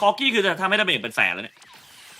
คอกี้คือจะทำให้ดาเมจเป็นแสนแล้วเนี่ย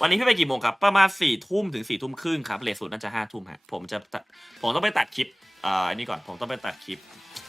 วันนี้พี่ไปกี่โมงครับ ประมาณสี่ทุ่มถึงสี่ทุ่มครึ่งครับเลสุดน่าจะห้าทุ่มฮะ ผมจะตัดผมต้องไปตัดคลิปเอ่ออันนี้ก่อน ผมต้องไปตัดคลิป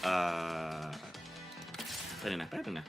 เอ่อแป๊บนึงนะแป๊บนึงนะ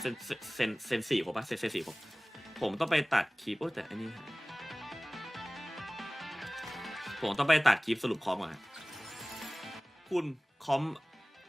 เซนเซนเซนเซนสี่ผมปะเซนเซนสี่ผม ผมต้องไปตัดคลิปโอ้แต่อันนี้ ผมต้องไปตัดคลิปสรุปคอมก่อนฮะคุณคอม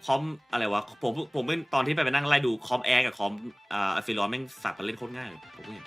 คอมอะไรวะผมผมเป็นตอนที่ไปไปนั่งไล่ดูคอมแอร์กับคอมอ่าฟิลอนแม่งสับกันเล่นโคตรง่ายเลยผมเพิ่งเห็น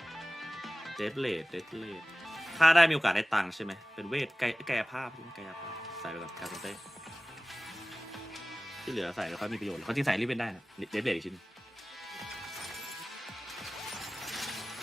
เดดเลดเดดเลดถ้าได้มีโอกาสได้ตังค์ใช่ไหมเป็นเวทกายกายภาพกายภาพใส่ไปกับการสเต้ที่เหลือใส่แล้วค่อยมีประโยชน์เขาจริงใส่รีบเป็นได้นะเดดเลดอีกชิ้น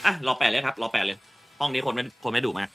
อะรอแปดเลยครับรอแปดเลยห้องนี้คนไม่คนไม่ดุมาก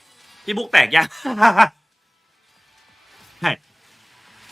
พี่บุ๊กแตกยังใช่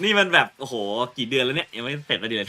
นี่มันแบบโอ้โหกี่เดือนแล้วเนี่ยยังไม่เสร็จมาเดือน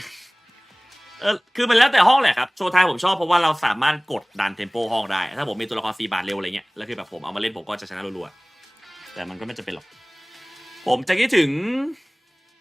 เออคือมันแล้วแต่ห้องแหละครับโชว์ไทยผมชอบเพราะว่าเราสามารถกดดันเทมโปห้องได้ ถ้าผมมีตัวละครฟรีบาทเร็วอะไรเงี้ยแล้วคือแบบผมเอามาเล่นผมก็จะชนะรัวๆแต่มันก็ไม่จะเป็นหรอก ผมจะคิดถึง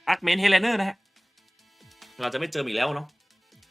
อาร์เมนเฮเลเนอร์นะฮะเราจะไม่เจออีกแล้วเนาะ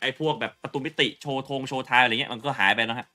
ไอ้พวกแบบประตูมิติโชว์ธงโชว์ไทยอะไรเงี้ยมันก็หายไปนะฮะ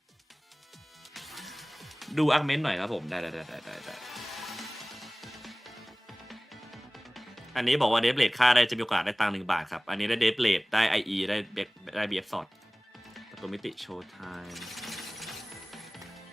ดูอาร์เมนหน่อยครับผมได้ได้ได้ได้ได้ อันนี้บอกว่าเดฟเลดค่าได้จะมีโอกาสได้ตังค์หนึ่งบาทครับ อันนี้ได้เดฟเลดได้ไอได้ได้บีเอฟสอดประตูมิติโชว์ไทม์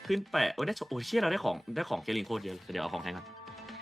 ขึ้นแปะโอ้ยได้โชโอ้ยเชี่ยเราได้ของได้ของเคลินโคตรเยอะเลยเดี๋ยวเอาของแทนครับ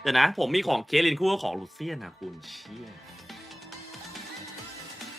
เดี๋ยวนะ ผมมีของเคลินคู่กับของลูเซียนนะคุณเชี่ย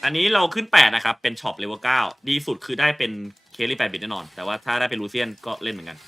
อันนี้เราขึ้นแปดนะครับ เป็นช็อปเลเวลเก้าดีสุดคือได้เป็นเคลินแปดบิตแน่นอน แต่ว่าถ้าได้เป็นลูเซียนก็เล่นเหมือนกัน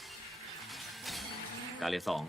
กาเลสอง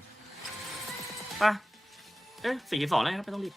ป่ะเอ๊ะสี่สองแล้วครับไม่ต้องรีบ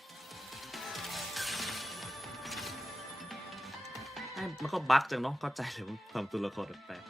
มันก็บั๊กจังเนาะเข้าใจเลยว่าความตัวละครแปลก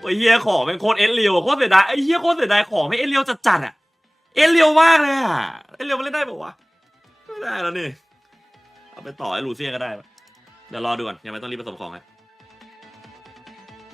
โอ้ยเฮียของเป็นโคตรเอสเรียวอะโคตรเสียดายไอ้เฮียโคตรเสียดายของไม่เอสเรียวจัดจัดๆอะเอสเรียวมากเลยอะเอสเรียวมันเล่นได้ปะวะไม่ได้แล้วนี่เอาไปต่อไอ้ลูเซียนก็ได้เดี๋ยวรอดูก่อนยังไม่ต้องรีบผสมของครับ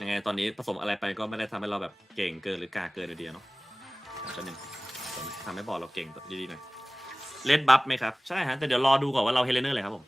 ยังไงตอนนี้ผสมอะไรไปก็ไม่ได้ทำให้เราแบบเก่งเกินหรือกาเกินเดียวเนาะชั้นหนึ่งทำให้บอร์ดเราเก่งดีๆหน่อยเลดบัฟไหมครับ ใช่ฮะแต่เดี๋ยวรอดูก่อนว่าเราเฮเลนเนอร์อะไรครับผม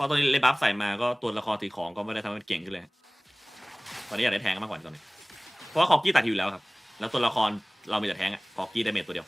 ราะตอนนี้เลบัฟใส่มาก็ตัวละครตีของก็ไม่ได้ทำให้มันเก่งขึ้นเลย ตอนนี้อยากได้แทงมากกว่าตอนนี้ เพราะว่าคอกกี้ตัดอยู่แล้วครับ แล้วตัวละครเรามีแต่แทงอะคอกกี้ได้เมจตัวเดียว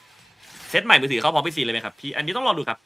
เซตใหม่มือถือเข้าพร้อมพีซีเลยไหมครับพี่ อันนี้ต้องรอดูครับ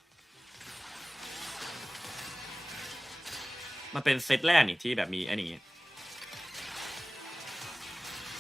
มันเป็นเซตแรกนี่ที่แบบมีไอ้นี่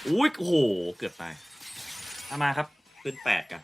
อุ้ยโอ้โห เกือบตายเอามาครับ ขึ้นแปดกัน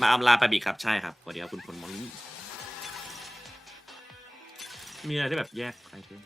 มาอำลาไปบิครับ ใช่ครับสวัสดีครับคุณพลมอลลี่ มีอะไรที่แบบแยกใครเพิ่ม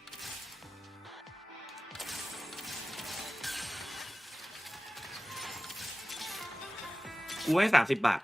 กูให้สามสิบบาท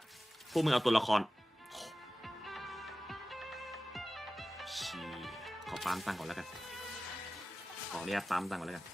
พวกมึงเอาตัวละครชีขอปั๊มตังก่อนแล้วกัน ขอเรียกปั๊มตังก่อนแล้วกัน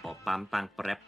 ขอปั๊มตังแป๊บ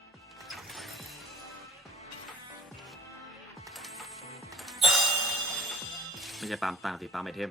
ไม่ใช่ปั๊มตังสิปั๊มไอเทม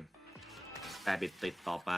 แต่บิดติดต่อไป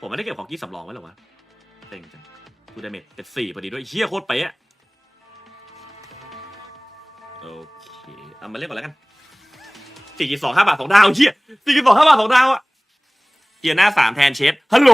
ผมไม่ได้เก็บของกี้สำรองไว้หรอวะเต็งจังกูดาเมจเป็นสี่พอดีด้วยเฮียโคตรเป๊ะโอเคเอามาเล่นก่อนแล้วกันสี่กี่สองห้าบาทสองดาวเฮียสี่กี่สองห้าบาทสองดาวอะเฮียหน้าสามแทนเชฟฮัลโหล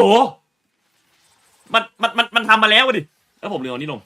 มันมันมันมันทำมาแล้วอะดิแล้วผมเรียนนี่ลง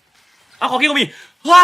เอาของกี้ก็มีว้า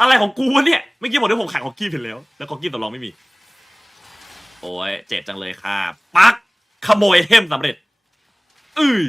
อะไรของกูวะเนี่ยเมื่อกี้บอกว่าผมขายของกี้ไปแล้ว แล้วของกี้ต่อรองไม่มี โอ้ยเจ็บจังเลยค่ะปักขโมยไอเทมสำเร็จอือ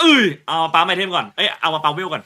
อือเอามาปั๊มไอเทมก่อนเอ้ยเอามาปั๊มเวลก่อน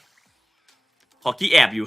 ขอกี้แอบอยู่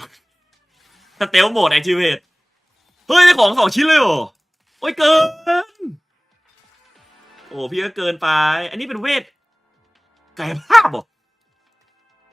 สเตลโหมดแอคทีเวตเฮ้ยได้ของสองชิ้นเลยเหรอโอ้ยเกิน โอ้พี่ก็เกินไป อันนี้เป็นเวทกายภาพเหรอ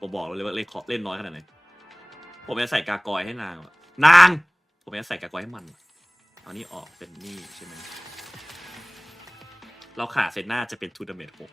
ผมบอกเลยว่าเล่นขอเล่นน้อยขนาดไหน ผมจะใส่กากอยให้นางว่ะนาง ผมจะใส่กากอยให้มันว่ะเอานี่ออกเป็นนี่ใช่ไหมเราขาดเซตหน้าจะเป็นทูดเมทหก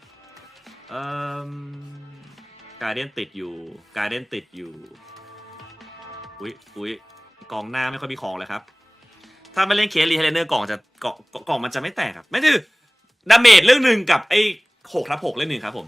เอ่อการเดนติดอยู่ การเดนติดอยู่ อุ้ยอุ้ยกองหน้าไม่ค่อยมีของเลยครับ ถ้าไม่เล่นเคสรีเฮเลเนอร์กล่องจะกล่องกล่องมันจะไม่แตกครับ ไม่คือดาเมจเรื่องหนึ่งกับไอ้หกทับหกเรื่องหนึ่งครับผม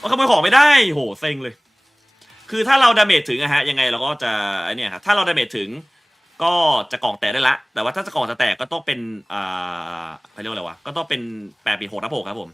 มันขโมยของไม่ได้โหเซ็งเลย คือถ้าเราดาเมจถึงอะฮะยังไงเราก็จะไอเนี่ยครับถ้าเราดาเมจถึงก็จะกล่องแตกได้ละ แต่ว่าถ้าจะกล่องจะแตกก็ต้องเป็นอ่าเขาเรียกว่าอะไรวะก็ต้องเป็นแปดปีหกทับหกครับผม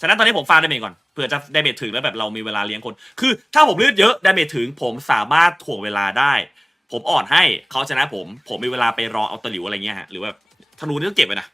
ฉะนั้นตอนนี้ผมฟาร์มดาเมจก่อนเผื่อจะดาเมจถึงแล้วแบบเรามีเวลาเลี้ยงคน คือถ้าผมเลือดเยอะดาเมจถึงผมสามารถถ่วงเวลาได้ ผมอ่อนให้เขาชนะผม ผมมีเวลาไปรอเอาตะหลิวอะไรเงี้ยฮะหรือว่าธนูนี่ต้องเก็บไว้นะ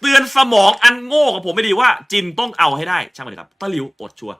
เตือนสมองอันโง่ของผมไม่ดีว่าจินต้องเอาให้ได้ช่างมันเลยครับตะหลิวอดชัว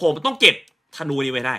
ผมต้องเก็บธนูนี้ไว้ได้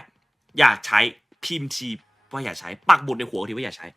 อยากใช้พิมพ์ทีว่าอย่าใช้ปักบุตในหัวทีว่าอย่าใช้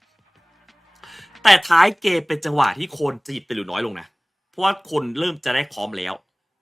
แต่ท้ายเกมเป็นจังหวะที่คนจะหยิบตะหลิวน้อยลงนะ เพราะว่าคนเริ่มจะได้พร้อมแล้ว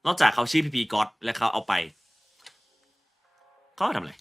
นอกจากเขาชื่อพีพีก็อดและเขาเอาไปเขาทำอะไร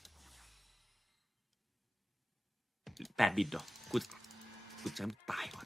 แปดบิตเหรอกูกูจะตายก่อน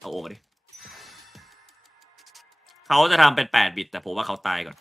เอาโอมาดิเขาจะทำเป็นแปดบิตแต่ผมว่าเขาตายก่อน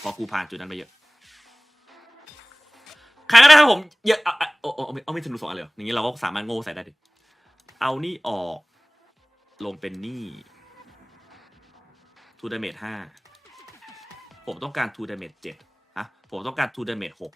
เพราะกูผ่านจุดนั้นไปเยอะ รก็ได้ครับผมเยอะเอาเอาเอาเอาไม่ถึงรูสองอันเลยเหรออย่างนี้เราก็สามารถโง่ใส่ได้ดิเอานี่ออก ลงเป็นนี่ทูดาเมจห้าผมต้องการทูดาเมจเจ็ดฮะผมต้องการทูดาเมจหก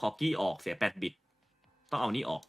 คอกกี้ออกเสียแปดบิต ต้องเอานี่ออก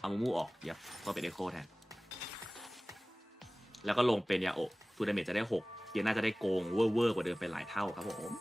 เอามูมูออกเดี๋ยวก็เป็นเอโคแทน แล้วก็ลงเป็นยาโอทูดาเมจจะได้หกเกียร์น่าจะได้โกงเวอร์เวอร์กว่าเดิมเป็นหลายเท่าครับผม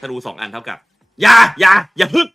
ธนูสองอันเท่ากับอย่าอย่าอย่าพึ่ง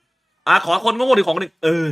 อะขอคนโง่ๆดีของหนึ่งเออ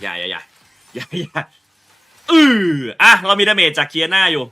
อย่าอย่าอย่าอย่าอย่าเอออะเรามีดาเมจจากเคียร์หน้าอยู่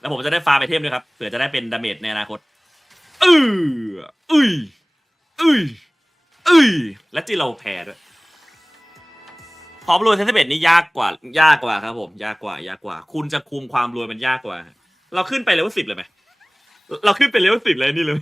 แล้วผมจะได้ฟาไปเทมด้วยครับเผื่อจะได้เป็นดาเมจในอนาคตเออเอ้ยเอ้ยเอ้ยและที่เราแพ้ด้วยพร้อมรวยเซนเซเบตนี่ยากกว่ายากกว่าครับผม ยากกว่ายากกว่า คุณจะคุมความรวยมันยากกว่า เราขึ้นไปเลเวลสิบเลยไหมเราขึ้นไปเลเวลสิบเลยนี่เลย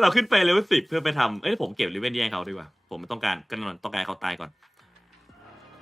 เราขึ้นไปเลเวลสิบเพื่อไปทำเอ้ยผมเก็บลิเวนแย่งเขาดีกว่า ผมต้องการก็นอนต้องการเขาตายก่อน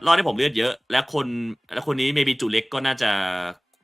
รอดที่ผมเลือดเยอะ และคนและคนนี้เมบีจูเล็กก็น่าจะ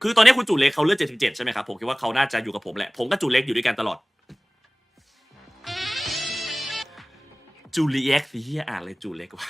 คือตอนนี้คุณจูเล็กเขาเลือดเจ็ดสิบเจ็ดใช่ไหมครับ ผมคิดว่าเขาน่าจะอยู่กับผมแหละ ผมกับจูเล็กอยู่ด้วยกันตลอด จูเลียกสิเฮียอ่านเลยจูเล็กว่ะ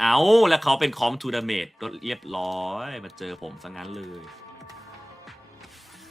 เอาแล้วเขาเป็นคอมทูดาเมจก็เรียบร้อย มาเจอผมซะงั้นเลย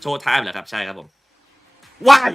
โชว์ไทม์เหรอครับ ใช่ครับผม วาย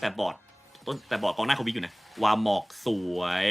แต่บอดต้นแต่บอดกองหน้าเขาวิกอยู่นะวาหมอกสวย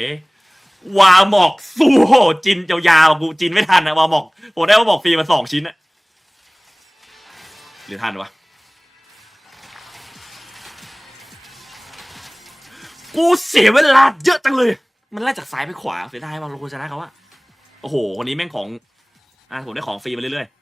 วาหมอกสู้โหจินยาวๆกูจินไม่ทันนะวาหมอกผมได้วาหมอกฟรีมาสองชิ้นอะหรือทันวะกูเสียเวลาเยอะจังเลย มันไล่จากซ้ายไปขวาเสียดายว่าเราควรชนะเขาอะโอ้โหคนนี้แม่งของอะผมได้ของฟรีมาเรื่อยๆ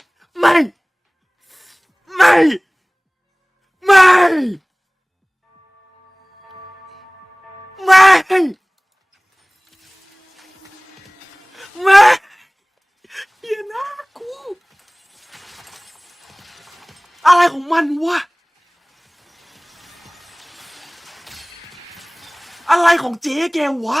ของเจ๊แกวะ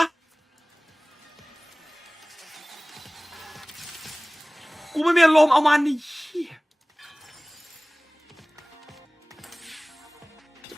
กูไม่มีอารมเอามันนี่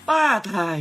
ป้าทาย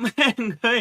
แม่งเฮ้ย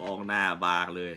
กองหน้าบางเลย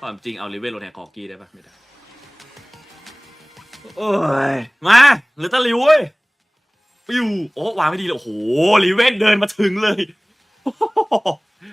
ความจริงเอาลิเวลโรแทนคอร์กี้ได้ปะไม่ได้ โอ้ย มาเหลือแตะลิวเว้ยปิวโอ้วางไม่ดีเลยโอ้โหลิเวนเดินมาถึงเลย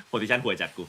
โพซิชันห่วยจัดกู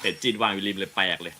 เห็นจีนวางอยู่ริมเลยแปลกเลย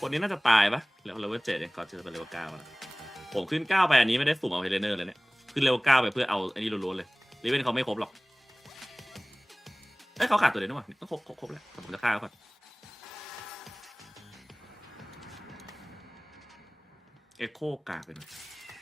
คนนี้น่าจะตายปะแล้วเลเวลเจ็ดเนี่ยก่อนจะเป็นเลเวลเก้าแล้วผมขึ้นเก้าไปอันนี้ไม่ได้สุ่มเอาเฮเลเนอร์เลยเนี่ย ขึ้นเลเวลเก้าไปเพื่อเอาอันนี้ล้วนๆเลยลิเวนเขาไม่ครบหรอก เอ้ยเขาขาดตัวเดียวนี่หว่าต้องครบครบครบแล้วผมจะฆ่าเขาก่อนเอ็กโคกากไปหน่อย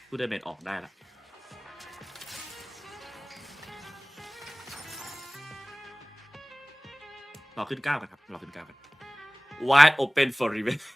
พูดเดเมจออกได้ละเราขึ้นเก้ากันครับเราขึ้นเก้ากัน wide open for revenge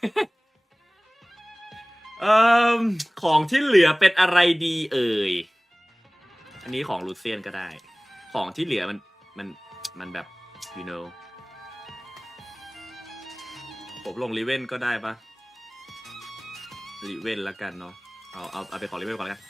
เอ่อของที่เหลือเป็นอะไรดีเอ่ย อันนี้ของลูเซียนก็ได้ ของที่เหลือมันมัน มันแบบ you know ผมลงรีเวนก็ได้ปะรีเวนละกันเนาะเอาเอาเอาไปขอรีเวนก่อนละกัน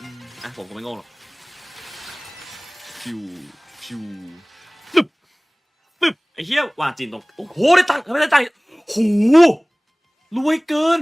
อืมอะผมก็ไม่โง่หรอกฟิวฟิวตึบตึบไอ้เหี้ยวางจีนตรงโอ้โหได้ตังค์ไม่ได้ตังค์โหรวยเกิน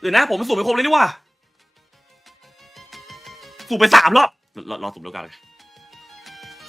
เดี๋ยวนะผมสุ่มไปครบเลยนี่ว่า สู่ไปสามรอบรอรอสุ่มแล้วกันเลย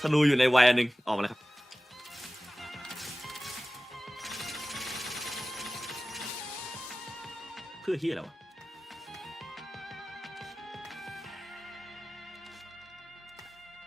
ธนูอยู่ในวัยอันหนึ่งออกมาแล้วครับ เพื่อที่อะไรวะ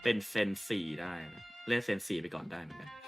เป็นเซนสี่ได้นะเล่นเซนสี่ไปก่อนได้เหมือนกัน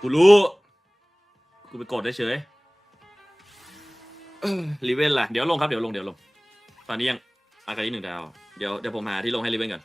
กูรู้ กูไปกดได้เฉยเออรีเวนล่ะ เดี๋ยวลงครับ เดี๋ยวลง เดี๋ยวลง ตอนนี้ยังอากาศหนึ่งดาว เดี๋ยว เดี๋ยวผมหาที่ลงให้รีเวนก่อน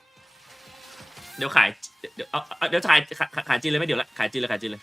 เดี๋ยวขาย เดี๋ยว เอาเอาเดี๋ยวขายขาย ขายจีนเลยไหม่เดี๋ยวละ ขายจีนเลย ขายจีนเลย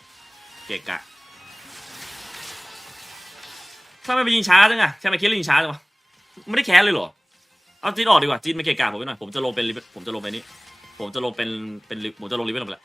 เกะกะถ้าไม่ไปยิงช้าจังอะใช่ไหมคิดเรื่องยิงช้าจังวะ ไม่ได้แค้นเลยเหรอ เอาจีนออกดีกว่า จีนมาเกะกะผมไปหน่อย ผมจะลงเป็น Riven- ผมจะลงไปนี้ผมจะลงเป็น เป็น Riv- ผมจะลงรีเวนลงไปแล้ว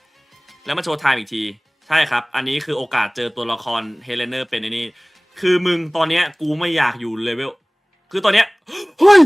แล้วมาโชว์ไทม์อีกที ใช่ครับ อันนี้คือโอกาสเจอตัวละครเฮเลนเนอร์เป็นไอ้นี่ คือมึงตอนเนี้ยกูไม่อยากอยู่เลเวล คือตอนเนี้ย เฮ้ย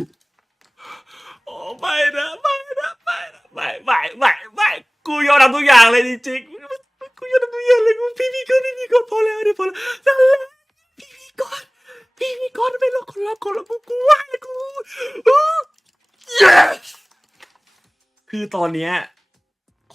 โอ้ไม่นะไม่นะไม่นะไม่ไม่ไม่ไม่กูยอมทำทุกอย่างเลยจริงๆกูยอมทำทุกอย่างเลยกูพี่พี่ก่อนพี่พี่ก่อนพอแล้วเดี๋ยวพอแล้วนั่นแหละพี่พี่ก่อนพี่พี่ก่อนไม่รอคนรอคนรอกูกูว่ากูคือตอนเนี้ย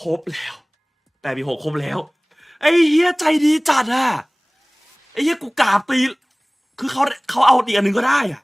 ครบแล้ว แต่ปีหกครบแล้ว อ้เฮียใจดีจัดอะไอ้เฮียกูกราบตี คือเขาเขาเอาอีกอันหนึ่งก็ได้อะ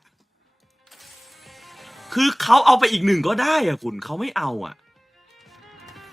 คือเขาเอาไปอีกหนึ่งก็ได้อะคุณเขาไม่เอาอะ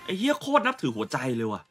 ไอ้เฮียโคตรนับถือหัวใจเลยว่ะ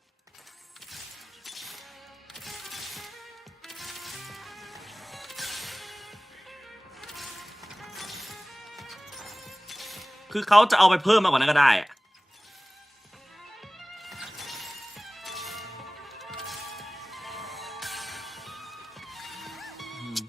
คือเขาจะเอาไปเพิ่มมากกว่านั้นก็ได้อะ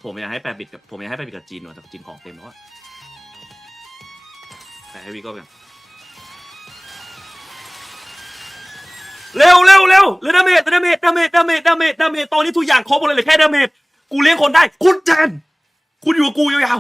ผมอยากให้แปดบิตกับผมอยากให้แปดบิตกับจีนหน่อยแต่จีนของเต็มแล้วอะแต่ให้วีก็กันเร็วเร็วเร็วเหลือดาเมจเหลือดาเมจดาเมจดาเมจดาเมจดาเมจตอนนี้ทุกอย่างครบหมดเลยเหลือแค่ดาเมจกูเลี้ยงคนได้ คุณแจนคุณอยู่กับกูยาว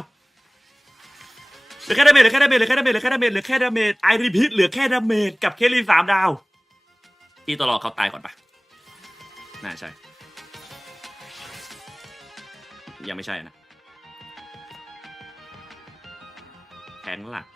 ๆเหลือแค่ดาเมจเหลือแค่ดาเมจเหลือแค่ดาเมจเหลือแค่ดาเมจเหลือแค่ดาเมจไอรีพิทเหลือแค่ดาเมจกับเคลลี่สามดาว ที่ตลอดเขาตายก่อนปะน่าใช่ ยังไม่ใช่นะแทงหลัก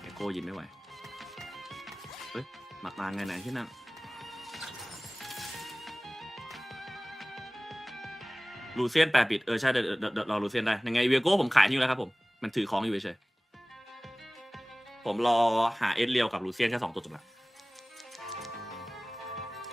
ไอโก้ยินไม่ไหวเฮ้ยหมักมาไงไหนที่นั่นลูเซียนแปดบิตเออใช่เดี๋ยวเดี๋ยวเดี๋ยวรอลูเซียนได้ยังไงเวียโก้ผมขายทิ้งแล้วครับผมมันถือของอยู่เฉยผมรอหาเอสเรียวกับลูเซียนแค่สองตัวจบละ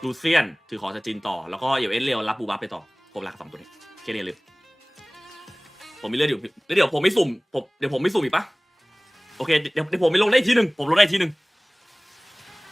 ลูเซียนถือของจากจีนต่อแล้วก็เดี๋ยวเอสเรียวรับบูบัฟไปต่อผมรักสองตัวนี้แค่นี้เลย ผมมีเลือดอยู่แล้วเดี๋ยวผมไม่สุ่มผมเดี๋ยวผมไม่สุ่มอีกปะโอเคเดี๋ยวเดี๋ยวผมไม่ลงได้อีกทีหนึ่งผมลงได้อีกทีหนึ่ง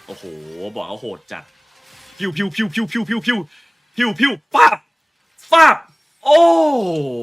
โอ้โหบอกเขาโหดจัดพิวพิวพิวพิวพิวพิวพิวพิวพิวฟาบฟาบโอ้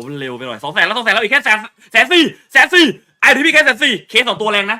มันเร็วไปหน่อยสองแสนแล้วสองแสนแล้วอีกแค่แสนแสนสี่แสนสี่ไอ้ที่พี่แค่แสนสี่เคสสองตัวแรงนะ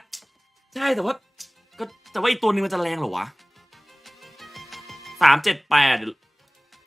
ใช่แต่ว่าก็แต่ว่าอีกตัวหนึงมันจะแรงเหรอวะสามเจ็ดแปด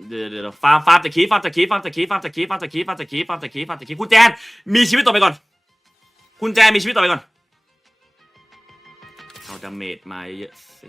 เดี๋ยวเดี๋ยวฟาร์มฟาร์มจะคีฟาร์มจะคีฟาร์มจะคีฟาร์มจะคีฟาร์มจะคีฟาร์มจะคีฟาร์มจะคีฟาร์มจะคีคุณแจนมีชีวิตต่อไปก่อน คุณแจนมีชีวิตต่อไปก่อนเอาดาเมจมาเยอะสิ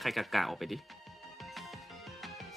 ใครกากาออกไปดิ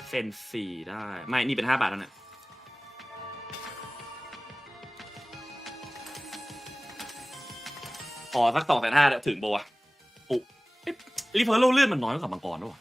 เซนสี่ได้ ไม่ นี่เป็นห้าบาทแล้วเนี่ย พอสักสองแสนห้าถึงโบวะปุ๊เอ๊ะรีเฟอร์โลเลื่อนมันน้อยกว่ามังกรด้วยวะ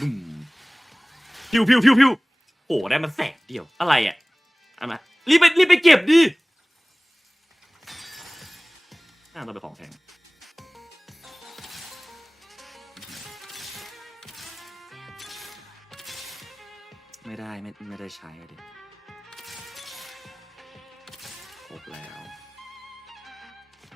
บึ้มพิวพิวพิวพิวโอ้ได้มาแสนเดียว อะไรอะเอามารีบไปรีบไปเก็บดิน่าต้องเป็นของแพงไม่ได้ไม่ไม่ได้ใช้อะดิ รบแล้ว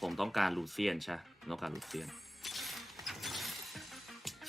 ผมต้องการลูเซียนใช่ต้องการลูเซียน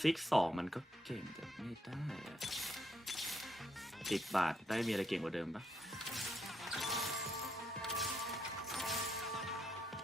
ซิกสองมันก็เก่งแต่ไม่ได้อะสิบบาทได้มีอะไรเก่งกว่าเดิมปะ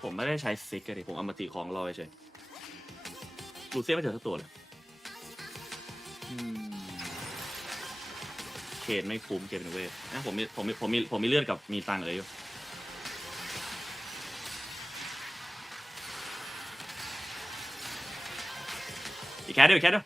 ผมไม่ได้ใช้ซิกเลยผมเอามาตีของรอยเฉยลูเซียนไม่เจอสักตัวเลยอืม นไม่คุ้มเคนเป็นเวทนะผมมีผมมีผมมีผมมีเลือดกับมีตังค์เหลยอยู่อีกแค่เดียวอีกแค่เดียว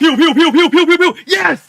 พิวพิวพิวพิวพิวพิวพิว yes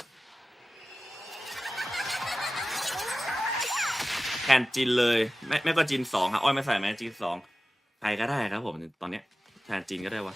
แทนจินเลยแม่แม่ก็จินสองครับอ้อยไม่ใส่แม่จินสองใครก็ได้ครับผมตอนเนี้ยแทนจินก็ได้วะ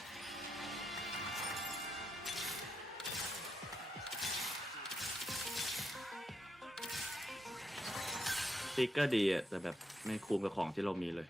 ติ๊กก็ดีอะแต่แบบไม่คุ้มกับของที่เรามีเลย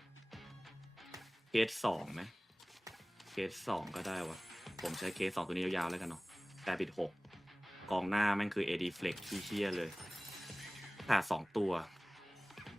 เคสสองไหมเคสสองก็ได้วะผมใช้เคสสองตัวนี้ยาวๆแล้วกันเนาะแปดปิดหกกองหน้าแม่งคือ AD Flex ที่เชี่ยเลยขาดสองตัว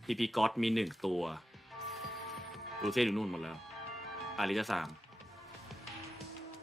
PP g o t มีหนึ่งตัวลูเซียนอยู่นู่นหมดแล้ว อาริจะสาม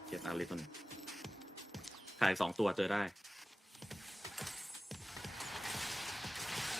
เก็บอาริตัวหนึงขายสองตัวเจอได้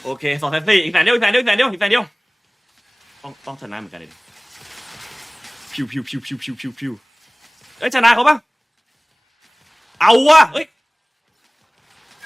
โอเคสองแสนสี่อีกแสนเดียวอีกแสนเดียวอีกแสนเดียวอีกแสนเดียวต้องต้องชนะเหมือนกันเลยดิพิวพิวพิวพิวพิวพิวพิวเอ้ยชนะเขาปะเอาวะเอ้ย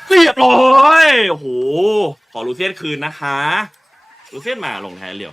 เรียบร้อยโอ้โหขอลูเซียนคืนนะคะลูเซียนมาลงแทนเรียว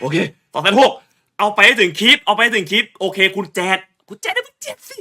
โอเคต่อแสนหกเอาไปให้ถึงคลิป เอาไปให้ถึงคลิป โอเค คุณแจดคุณแจดได้คุณแจดสิ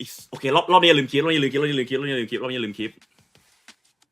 อีกโอเครอบรอบนี้อย่าลืมคลิปรอบนี้อย่าลืมคลิปรอบนี้อย่าลืมคลิปรอบนี้อย่าลืมคลิปรอบนี้อย่าลืมคลิป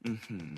อือหือ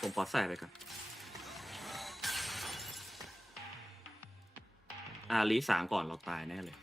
ผมขอใส่ไปก่อนอาลีสามก่อนเราตายแน่เลย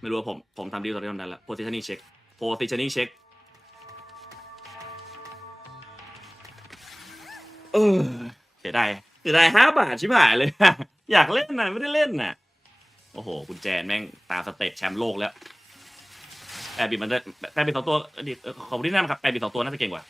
ไม่รู้ว่าผม ผมทำดีตอนนี้ทำได้แล้ว positioning check positioning check ดายเสียดายห้าบาทชิบหายเลย อยากเล่นนะไม่ได้เล่นน่ะ โอ้โหคุณแจนแม่งตามสเตจแชมป์โลกแล้วแปดบิดมันได้แปดบิดสองตัวดิขอบคุณที่แนะครับแปดบิดสองตัวน่าจะเก่งกว่า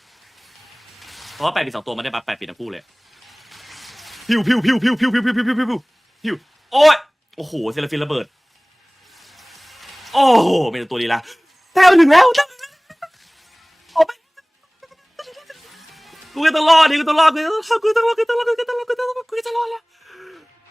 เพราะว่าแปดปิดสองตัวมันได้บัฟแปดปิดทั้งคู่เลยพิวพิวพิวพิวพิวพิวพิวพิวพิวพิวพิวโอ้ยโอ้โหเซลฟินระเบิด โอ้โหเป็นตัวดีละแต้มถึงแล้วแต้มถึงแล้ว กูก็ต้องรอดดิกูต้องรอดกูต้องรอดกูต้องรอดกูต้องรอดกูต้องรอดกูต้องรอดกูต้องรอดแล้ว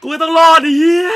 กูต้องรอดดิเฮีย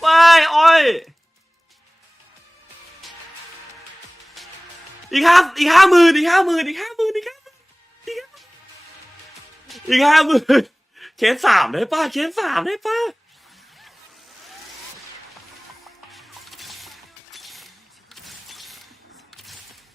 ไปอ้อยอีกห้าอีกห้าหมื่นอีกห้าหมื่นอีกห้าหมื่นอีกห้าหมื่นอีกห้าหมื่นเคสสามได้ป่ะเคสสามได้ป่ะ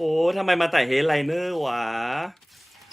อ้ทำไมมาแต่เฮดไลเนอร์วะ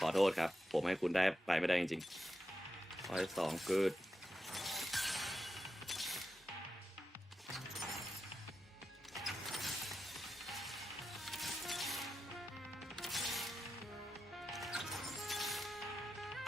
ขอโทษครับ ผมให้คุณได้ไปไม่ได้จริงๆร้อยสองเกิด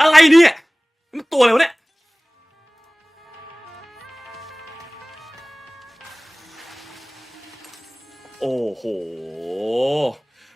อะไรเนี่ยมันตัวอะไรวะเนี่ยโอ้โห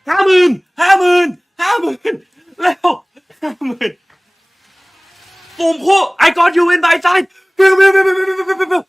ห้าหมื่นห้าหมื่นห้าหมื่นเร็วห้าหมื่นปุ่มคู่ไอคอนยูเอ็นไบไซด์ปิวปิวเปิวเปิวเปิวเปิวเปิว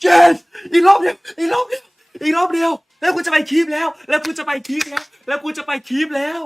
เจสอีกรอบเดียวอีกรอบเดียวอีกรอบเดียว แล้วกูจะไปคลิปแล้ว แล้วกูจะไปคลิปแล้ว แล้วกูจะไปคลิปแล้ว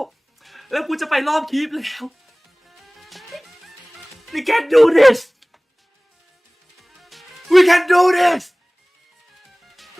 แล้วกูจะไปรอบคลิปแล้ว We can do this We can do this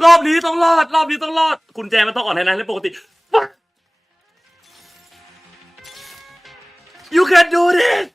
รอบนี้ต้องรอด รอบนี้ต้องรอด คุณแจมันต้องอ่อนแรงนะปกติ You can do this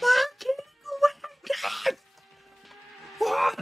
Fucking oh my god Why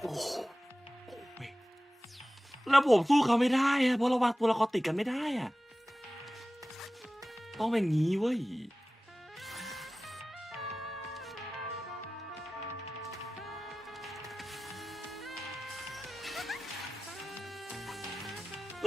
โอ้โหแล้วผมสู้เขาไม่ได้อะเพราะเราวางตัวละครติดกันไม่ได้อะต้องเป็นงี้เว้ย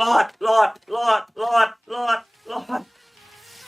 รอดรอดรอดรอดรอดรอด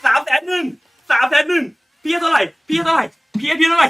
สามแสนหนึ่งสามแสนหนึ่งพี่เท่าไหร่พี่เท่าไหร่พี่พี่เท่าไหร่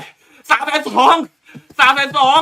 สามแสนสองสามแสนสอง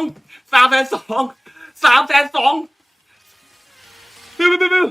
สามแสนสองสามแสนสองปิ๊วปิ๊วปิ๊ว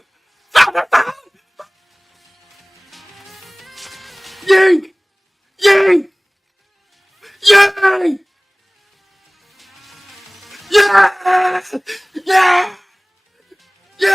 สามแสนสามยิงยิงยิง Yeah! Yeah! Yeah! Yeah! ป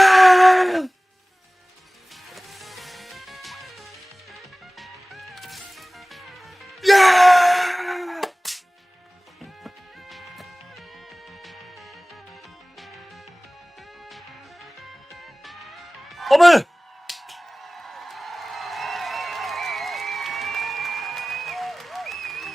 รบมือ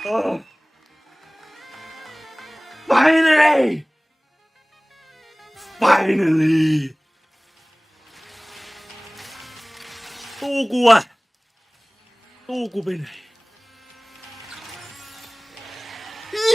Oh. Finally! Finally! กูไปไหน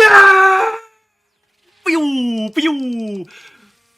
ยาปิ้วปิ้ว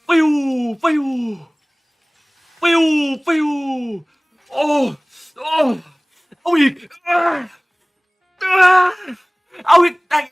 ปิ้วปิ้วปิ้วปิ้วโอ้โอ้เอาอีกเอาอีกแต่ง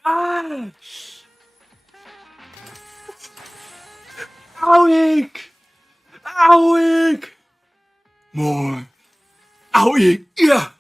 เอาอีกเอาอีก more เอาอีกเอาอีกเอา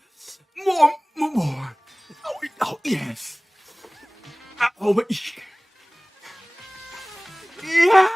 yes เอาไปอีก yeah